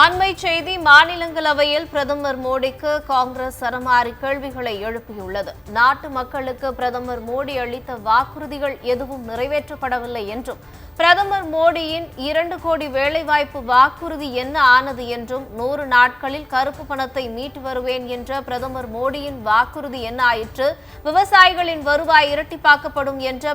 அண்மை செய்தி மாநிலங்களவையில் பிரதமர் மோடிக்கு காங்கிரஸ் சரமாரி கேள்விகளை எழுப்பியுள்ளது. நாட்டு மக்களுக்கு பிரதமர் மோடி அளித்த வாக்குறுதிகள் எதுவும் நிறைவேற்றப்படவில்லை என்றும் பிரதமர் மோடியின் இரண்டு கோடி வேலைவாய்ப்பு வாக்குறுதி என்ன ஆனது என்றும் நூறு நாட்களில் கருப்பு பணத்தை மீட்டு வருவேன் என்ற பிரதமர் மோடியின் வாக்குறுதி என்ன ஆயிற்று விவசாயிகளின் வருவாய் இரட்டிப்பாக்கப்படும் என்ற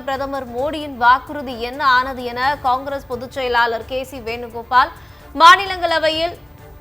பிரதமர் மோடியின் வாக்குறுதி என்ன ஆனது என காங்கிரஸ் பொதுச் செயலாளர் கே சி வேணுகோபால் மாநிலங்களவையில்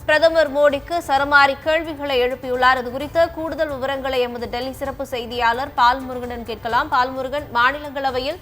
பிரதமர் மோடிக்கு சரமாரி கேள்விகளை எழுப்பியுள்ளார். இது குறித்த கூடுதல் விவரங்களை எமது டெல்லி சிறப்பு செய்தியாளர் பால்முருகனன் கேட்கலாம். பால்முருகன் மாநிலங்களவையில்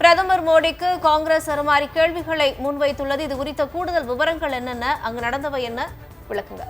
பிரதமர் மோடிக்கு காங்கிரஸ் சரமாரி கேள்விகளை முன்வைத்துள்ளது. இது குறித்த கூடுதல் விவரங்கள் என்னென்ன? அங்கு நடந்தவை என்ன? விளக்குங்க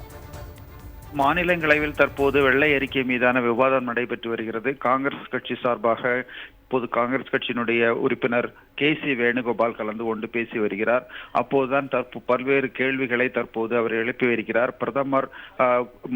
மாநிலங்களவையில் தற்போது வெள்ளை அறிக்கை மீதான விவாதம் நடைபெற்று வருகிறது. காங்கிரஸ் கட்சி சார்பாக பொது காங்கிரஸ் கட்சியினுடைய உறுப்பினர் கே சி வேணுகோபால் கலந்து கொண்டு பேசி வருகிறார். அப்போதுதான் தற்போ பல்வேறு கேள்விகளை தற்போது அவர் எழுப்பி வருகிறார். பிரதமர்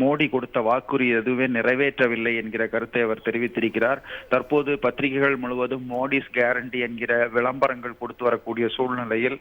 மோடி கொடுத்த வாக்குறுதி எதுவுமே நிறைவேற்றவில்லை என்கிற கருத்தை அவர் தெரிவித்திருக்கிறார். தற்போது பத்திரிகைகள் முழுவதும் மோடிஸ் கேரண்டி என்கிற விளம்பரங்கள் கொடுத்து வரக்கூடிய சூழ்நிலையில்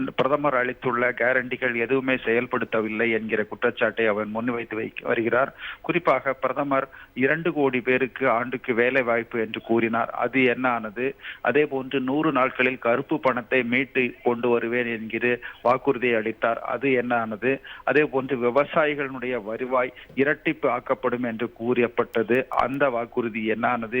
பிரதமர் அளித்துள்ள கேரண்டிகள் எதுவுமே செயல்படுத்தவில்லை என்கிற குற்றச்சாட்டை அவர் முன்வைத்து வைக்க வருகிறார். குறிப்பாக பிரதமர் இரண்டு கோடி பேருக்கு ஆண்டுக்கு வேலை வாய்ப்பு என்று கூறினார். அது என்ன ஆனது? அதே போன்று நூறு நாட்களில் கருப்பு பணத்தை மீட்டு கொண்டு வருவேன் என்கிற வாக்குறுதியை அளித்தார். அது என்ன ஆனது? அதே போன்று விவசாயிகளுடைய வருவாய் இரட்டிப்பு ஆக்கப்படும் என்று கூறப்பட்டது. அந்த வாக்குறுதி என்ன ஆனது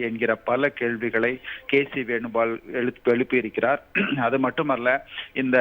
என்கிற பல கேள்விகளை கே சி வேணுபால் எழுப்பி எழுப்பியிருக்கிறார். அது மட்டுமல்ல இந்த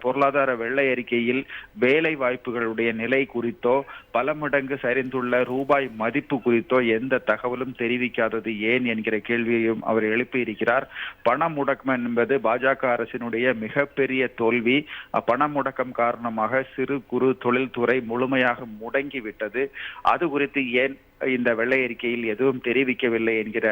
பொருளாதார வெள்ளை அறிக்கையில் வேலை வாய்ப்புகளுடைய நிலை குறித்தோ பல மடங்கு சரிந்துள்ள ரூபாய் மதிப்பு குறித்தோ எந்த தகவலும் தெரிவிக்காதது ஏன் என்கிற கேள்வியையும் அவர் எழுப்பியிருக்கிறார். பண முடக்கம் என்பது பாஜக அரசினுடைய மிகப்பெரிய தோல்வி. பண முடக்கம் காரணமாக சிறு குறு தொழில்துறை முழுமையாக முடங்கிவிட்டது. அது குறித்து ஏன் இந்த வெள்ளை அறிக்கையில் எதுவும் தெரிவிக்கவில்லை என்கிற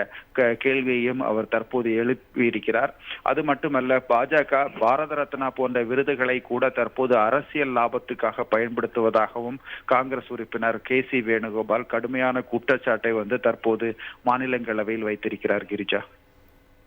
கேள்வியையும் அவர் தற்போது எழுப்பியிருக்கிறார். அது மட்டுமல்ல பாஜக பாரத ரத்னா போன்ற விருதுகளை கூட தற்போது அரசியல் லாபத்துக்காக பயன்படுத்துவதாகவும் காங்கிரஸ் உறுப்பினர் கே சி வேணுகோபால் கடுமையான குற்றச்சாட்டை வந்து தற்போது மாநிலங்களவையில் வைத்திருக்கிறார் கிரிஜா.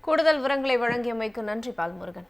கூடுதல் விவரங்களை வழங்கியமைக்கு நன்றி பால்முருகன்.